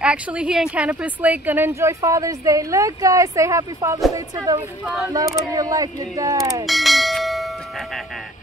actually here in Canopus Lake, gonna enjoy Father's Day. Look, guys, say Happy Father's Day to the love of your life, your dad.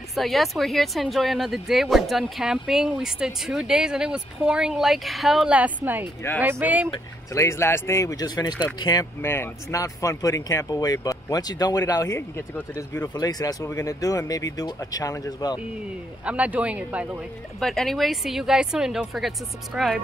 So yes, we're here to enjoy another day. We're done camping. We stayed two days and it was pouring like hell last night. Yeah, right, so babe? Today's last day. We just finished up camp. Man, it's not fun putting camp away, but once you're done with it out here, you get to go to this beautiful lake. So that's what we're gonna do, and maybe do a challenge as well. Yeah, I'm not doing it, by the way. But anyway, see you guys soon and don't forget to subscribe.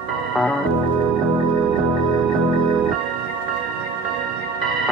So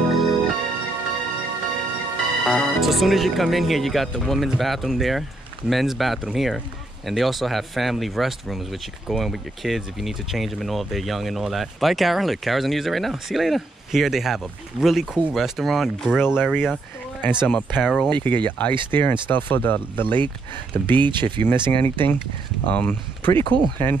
as soon as you come in here, you got the women's bathroom there, men's bathroom here, and they also have family restrooms, which you could go in with your kids if you need to change them and all if they're young and all that. Bye, Kara. Look, Kara's gonna use it right now. See you later. Here they have a really cool restaurant, grill area, and some apparel. You could get your ice there and stuff for the, the lake, the beach, if you're missing anything. Um, pretty cool and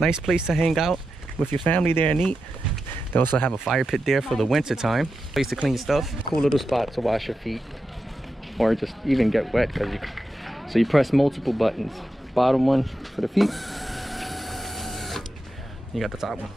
nice place to hang out with your family there and eat. They also have a fire pit there for the winter time. Place to clean stuff. Cool little spot to wash your feet or just even get wet because you so you press multiple buttons bottom one for the feet you got the top one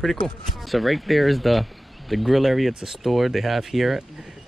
pretty cool so right there is the the grill area it's a store they have here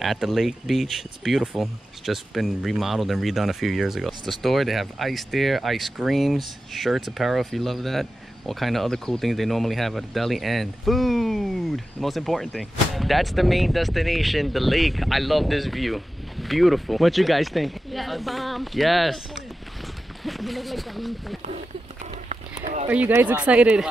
at the lake beach. It's beautiful. It's just been remodeled and redone a few years ago. It's the store they have ice there ice creams shirts apparel if you love that. All kind of other cool things they normally have at a deli and food the most important thing. That's the main destination the lake. I love this view. Beautiful. What you guys think? Yes. Are you guys excited?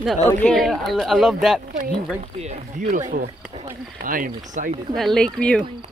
No, oh okay. yeah I, I love that view right there beautiful i am excited That lake view.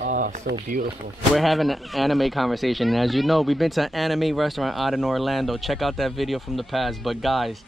Oh, so beautiful. We're having an anime conversation. And as you know, we've been to an anime restaurant out in Orlando. Check out that video from the past. But guys,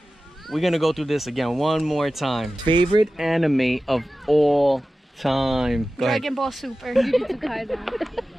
we're gonna go through this again one more time. Favorite anime of all time. Go ahead. Dragon Ball Super, Jujutsu Kaisen.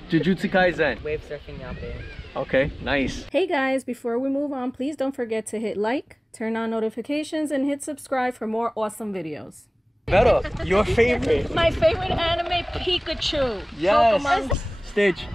Jujutsu Kaisen. wave surfing out there. Okay, nice. Hey guys, before we move on, please don't forget to hit like, turn on notifications, and hit subscribe for more awesome videos. Beto, your favorite. My favorite anime, Pikachu. Yes. Pokemon. Stitch.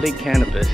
Lake Canopus,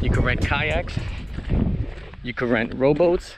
you can rent kayaks, you can rent rowboats,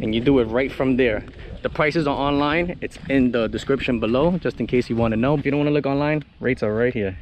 and you do it right from there. The prices are online. It's in the description below, just in case you want to know. If you don't want to look online, rates are right here.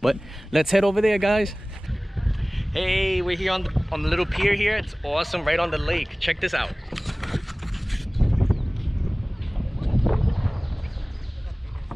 But let's head over there, guys. Hey, we're here on the, on the little pier here. It's awesome, right on the lake. Check this out.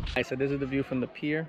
Alright, so this is the view from the pier.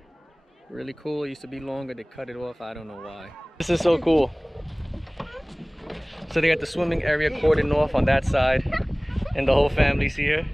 Really cool. It used to be longer. They cut it off. I don't know why. This is so cool. So they got the swimming area cordoned off on that side, and the whole family's here.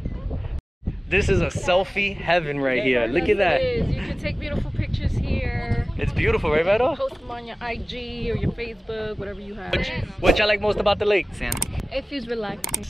This is a selfie heaven right here. Look at that. It is. You can take beautiful pictures here. It's beautiful, right, Beto? Post them on your IG or your Facebook, whatever you have. What y'all like most about the lake? Sam? It feels relaxing.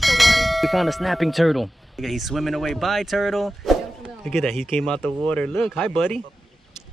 We found a snapping turtle. Look at he's swimming away. Bye, turtle. Look at that. He came out the water. Look, hi, buddy.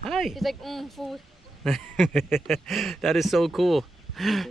Hi. He's like, mm, food. that is so cool.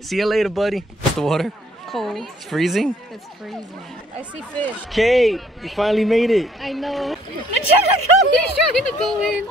See you later, buddy. It's the water. Cold. It's freezing. It's freezing. I see fish. Kate, you finally made it. I know. He's trying to go in.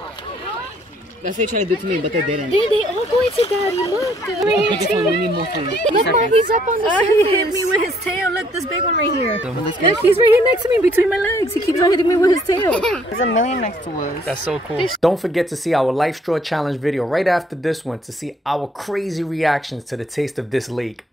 That's what they trying to do to me, but they didn't. Then they all go into daddy. Look. They're right here Biggest one, we need more food. Look, Mom, he's up on the Oh, surface. he hit me with his tail. Look, this big one right here. Let's Look, he's right here next to me between my legs. He keeps on hitting me with his tail. There's a million next to us. That's so cool. Don't forget to see our LifeStraw Challenge video right after this one to see our crazy reactions to the taste of this lake.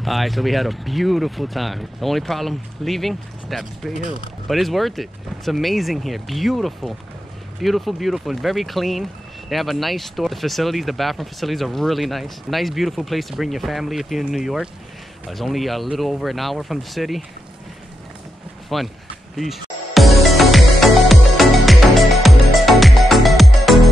All right, so we had a beautiful time. The only problem leaving is that big hill, but it's worth it. It's amazing here, beautiful, beautiful, beautiful, and very clean. They have a nice store. The facilities, the bathroom facilities are really nice. Nice, beautiful place to bring your family if you're in New York. It's only a little over an hour from the city. Fun. Peace.